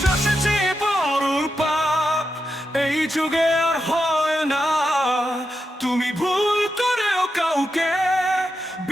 শাসেছে এই যুগে আর হয় না। তুমি ভুল কাউকে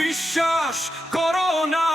বিশ্বাস করো না।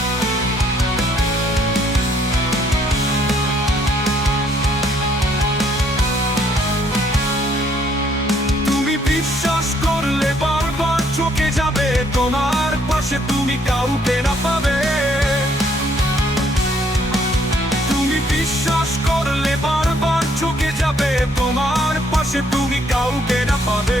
তোমার তুমি কাউকে না পাবে।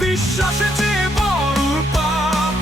বিশ্বাসে যে বড় পাপ,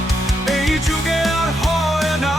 এই যুগে আর হয় না।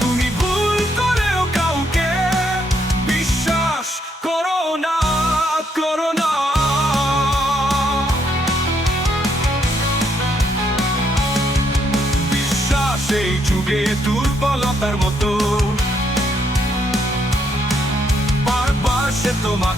তুমি ভুল করেও কাউকে বিশ্বাস করো না করো না। বিশ্বাস এই যুগে দুর্বলতার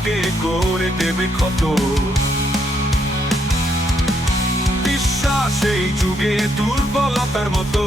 তোমাকে করে দেবে ক্ষত বিশ্বাস এই যুগে দুর্বলতার মতো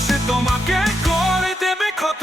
সে তোমাকে করে দেবে ক্ষত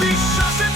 বিশ্বাসের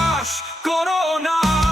nasz korona